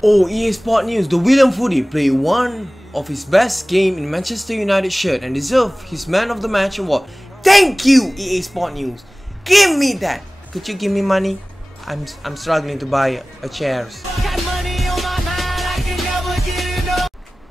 Oh, EA Sport News, the William Footy played one of his best game in Manchester United shirt and deserved his Man of the Match award. Thank you, EA Sport News. Give me that. Could you give me money? I'm I'm struggling to buy a chairs.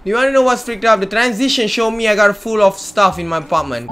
You wanna know what's freaked out? The transition showed me I got full of stuff in my apartment.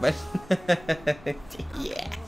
But yeah.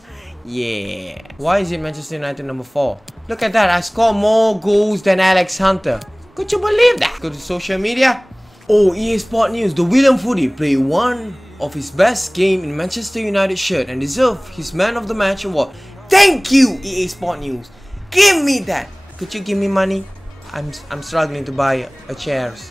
Yeah. Why is it Manchester United number 4? Look at that, I scored more goals than Alex Hunter. Could you believe that? Go to social media. Oh, EA Sport News, the William Footy played one of his best game in Manchester United shirt and deserved his Man of the Match award. Thank you, EA Sport News. Give me that. Could you give me money? I'm I'm struggling to buy a chairs.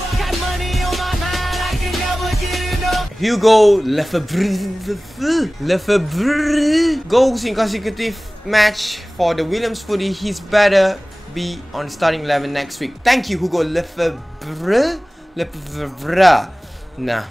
Hugo Lefebvre Lefebvre goals in consecutive match for the Williams footy. He's better be on starting 11 next week. Thank you, Hugo Lefebvre. Lefebvre. Nah.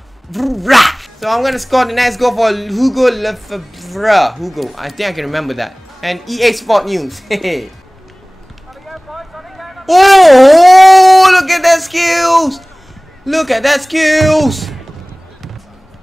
So I'm gonna score the next goal for Hugo Lefebvre. Hugo, I think I can remember that. And EA Sport News. oh, look at that skills! Look at that skills!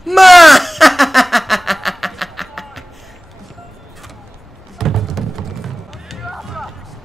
Ma!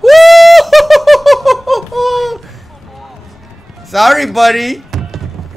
Sorry, buddy.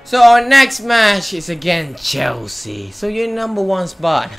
so our next match is against Chelsea. So you're number one spot.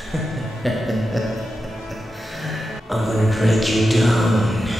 I'll break you down.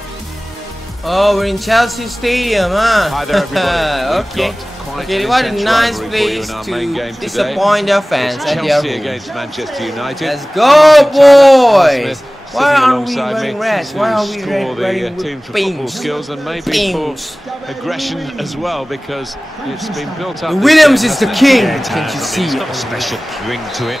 Oh, we're in Chelsea Stadium, huh? Hi there, everybody. okay. Okay, what a nice place to disappoint their fans and their Chelsea against Manchester United. Let's go, boys! Why are we wearing red? Why are we red, wearing the, uh, team for pinks? football skills and maybe Pinks. for aggression as well because it's been built up. The Williams is the king. Yeah, Can't you see It's it? got a special ring to it.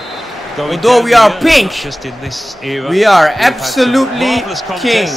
Going Although we are pink, just in this era, We are we've had some absolutely king.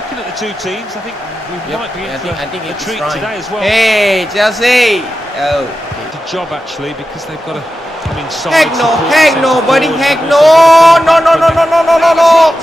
Contests. Looking at the two teams, I think we Yep, might be in I for think, I think a treat fine. today as well. Hey, Chelsea! Oh, It's a job actually because they've got to come inside. heck no, heck no, buddy, heck no, no, no, no, no, no, no, no, no.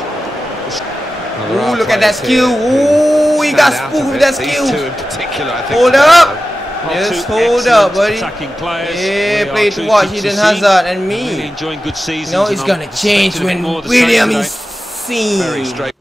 Well, Ooh, look at that players skill. who Ooh, he got out spooked with that These skill. two in particular, I think, Hold up. out. Well, Just hold up, buddy. Yeah, We play to truly watch good Eden Hazard and me. Really enjoying good seasons. You know, it's gonna change expecting a bit when more of the same William is seen. Very straight.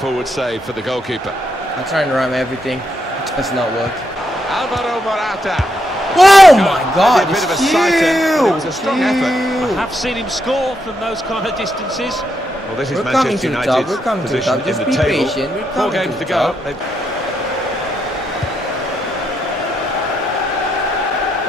Forward save for the goalkeeper. I'm trying to rhyme everything. It does not work. Alvaro Morata. Oh my god, a bit it's of a sight in, it was a huge, strong effort. I have seen him score from those kind of distances. Well, this is We're coming Manchester to the United's top, we're coming to the position top. Just in be the table. patient, we're Four coming games to to the go. top. They've-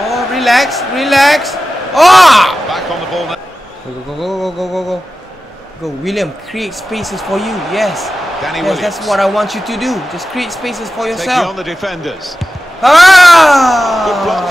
Oh, relax, relax. Oh! Back on the ball now. Go, go, go, go, go, go, go. Go, William, create spaces for you. Yes. Danny Yes, Williams. that's what I want you to do. Just create spaces for Taking yourself. on the defenders. Ah! Good block.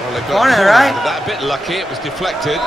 Well, they've got Corner, right? that. A bit lucky. It was deflected.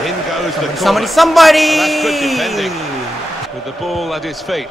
In goes the corner. somebody! Well, that's good defending. With the ball at his feet.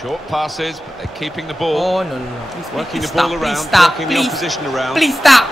Short passes, but they're keeping the ball. Oh, no, no, no. Please, Working please the ball stop, around, please stop, working the opposition around. Please stop.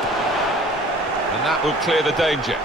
And that will clear the danger.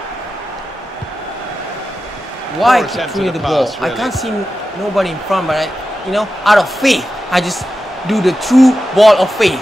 Why keep at the the ball? pass, I can't see nobody in front, but I, you know, out of faith, I just do the true ball of faith.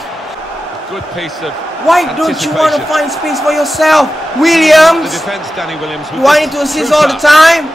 Good piece of Why don't you want to find space for yourself, Williams? the Williams? defence, Danny Williams. Do I need to assist all the time?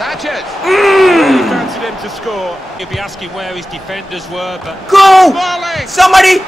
Sanchez. Mm. Really fancied him to score. He'll be asking where his defenders were, but Go! Volley. Somebody,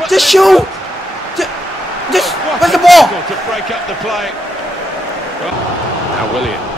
Put just shoot. Just, just, where's the ball? To break up the play. Now William.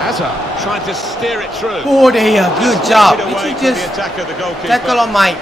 Hazard trying to steer it through. Oh, there you go. Good Just job. knocked it away Did you just the attacker, the goalkeeper. tackle on my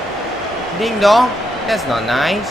ding dong? That's not nice.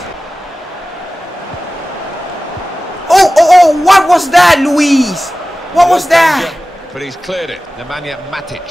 Oh, oh, oh, what was that, Luis? What was that? danger, But he's cleared it. Nemanja Matic.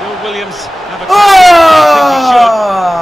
Will Williams have a Oh! I think he should.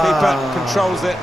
Keeper controls it.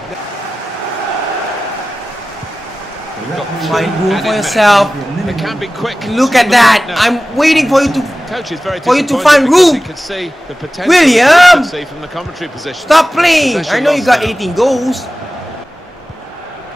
We've got two Find room for yourself. They can be quick. Look at that. break now. I'm waiting for you to Coach is very For you to find room. He could see the potential William! that see from the commentary position. Stop playing! Possession I know you lost got now. 18 goals.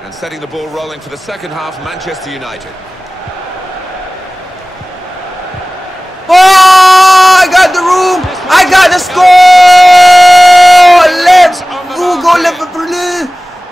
And setting the ball rolling for the second half, Manchester United. Oh, I got the room. I got the score. Let's Hugo Liverpool.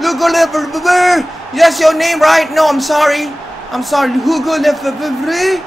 Hugo Liverpool. That's your name, right? No, I'm sorry. I'm sorry, Hugo Liverpool.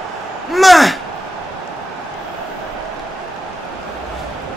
Ma.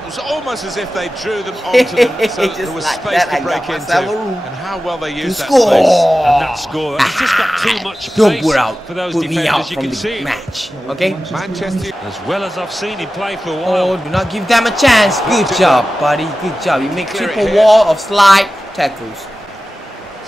It was almost as if they drew them onto them so that there was like space that, to got break into. myself. And how well they To used that score. space. And that score, it's just got too much Don't pace put out. for those Put me out. You from can the see match. Okay. Manchester As well as I've seen him play for a while. Oh, while. do not give them a chance. Good job, buddy. Good job. You make triple wall of slide tackles.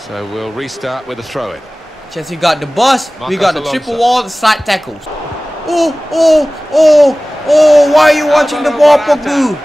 So we'll restart with a throw-in. Chelsea got the bus. we got the Alonso. triple wall, the side tackles. Oh, oh, oh, oh, why are you watching the ball, Alvaro Pogbu?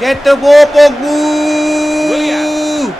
Get the ball, Pogbu!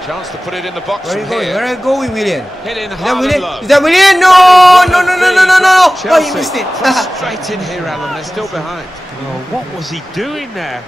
Chance to put it in the box Where are you from going? here. Where are you going, William? Hit in Is that William? low. Is that William? No, no, no, no, no, no, no, no. Oh, Chelsea you missed it. frustrated here, Alan. They're still behind. Oh, what was he doing there?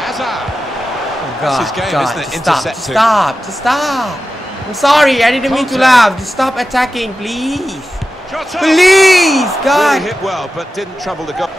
Hazard. Oh, God, his game, God, isn't it? just stop, just stop, just stop. I'm sorry, I didn't mean to laugh. Just stop attacking, please. Please, Really God. hit well, but didn't trouble the goal.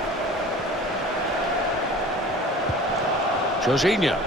Jorginho.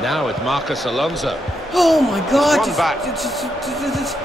Now with Marcos Alonso. Oh my God. just- just- just-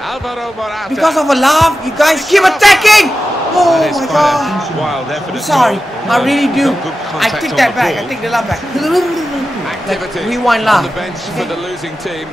Alvaro Morata. Because of a laugh, you guys keep attacking. Oh That is my quite God. a wild effort. I'm sorry. goal, I really do. I take that the back. I take the laugh back. Activity Like, rewind on laugh. the bench for the losing team.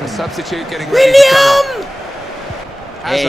The substitute getting ready to come. William! Hey,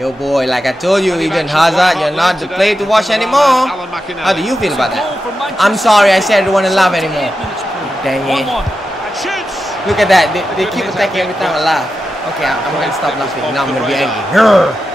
yo boy, like I told you, Plenty of Eden action for Hazard, you're not the player to watch anymore. How do you feel about that? I'm sorry, I said I don't want to laugh anymore. Dang it. Look at that, they, they keep attacking every time I laugh. Okay, I'm, I'm gonna stop laughing. Now I'm gonna be angry.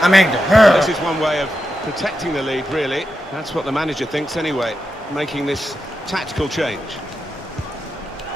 I'm angry. This is one way of protecting the lead, really. That's what the manager thinks anyway, making this tactical change.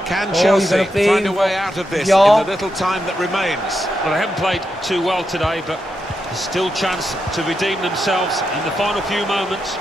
Can Oh, Chelsea find a way out of this y'all? in the little time that remains? Well, they haven't played too well today, but there's still chance to redeem themselves in the final few moments.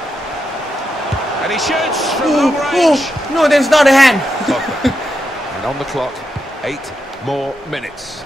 And he shoots from Oh, long range. oh, no, there's not a hand. And on the clock, eight more minutes.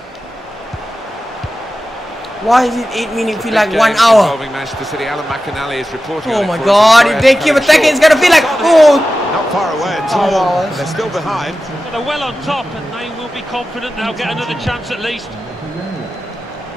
Why is it eight minutes feel Big like one hour? Manchester City. Alan McInally is reporting. Oh my god, if they had to keep attacking, it's gonna feel like, oh, Not far away at Oh. all. They're still behind. But they're well on top, and they will be confident they'll get another chance at least.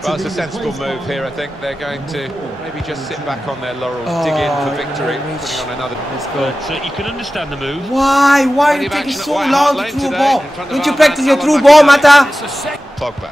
Well, it's a sensible move here. I think they're going to maybe just sit back on their laurels, dig in Oh, for victory, reach. putting on another. let's go. But uh, you can understand the move. Why? Why are you taking so long to Lane throw a ball? in front of Don't you practice your Alan through ball, McInally. Mata? Pogba.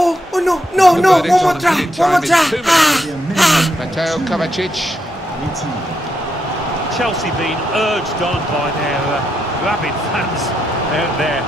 Oh, oh no, no, no, Converted one more on try, one more try. two Ah, Mateo Kovacic. Chelsea being urged on by their uh, rabid fans out there.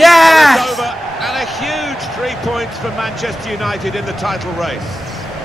Yes! It's over. And a huge three points for Manchester United in the title race.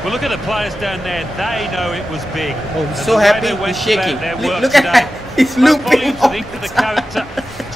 Well, look at the players down there. They know it was big. Oh, And he's so happy, they he's shaking. their Look, work look at today that, he's looping all the the character.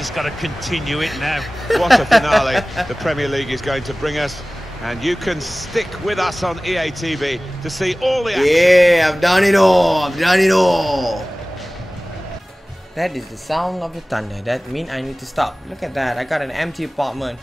Just got to continue it now. What a finale the Premier League is going to bring us. And you can stick with us on EA TV to see all the action. Yeah, I've done it all. I've done it all. That is the sound of the thunder. That means I need to stop. Look at that. I got an empty apartment.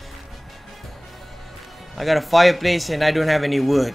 I got a fireplace and I don't have any wood.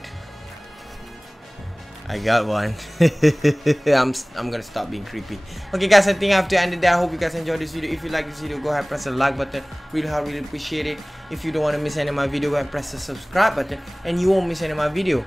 I got one. I'm, I'm gonna stop being creepy. Okay guys, I think I have to end it there. I hope you guys enjoyed this video. If you like this video, go ahead press the like button. Really hard, really appreciate it. If you don't want to miss any of my video, go ahead press the subscribe button and you won't miss any of my video.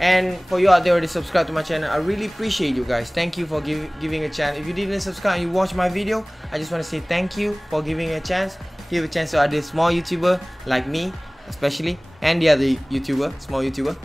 And for you out there already subscribed to my channel, I really appreciate you guys. Thank you for give, giving a chance. If you didn't subscribe and you watch my video, I just want to say thank you for giving a chance. Give a chance to other small YouTuber like me, especially, and the other YouTuber, small YouTuber.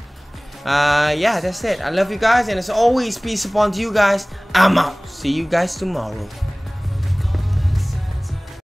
Uh, yeah, that's it. I love you guys, and as always, peace upon you guys. I'm out. See you guys tomorrow.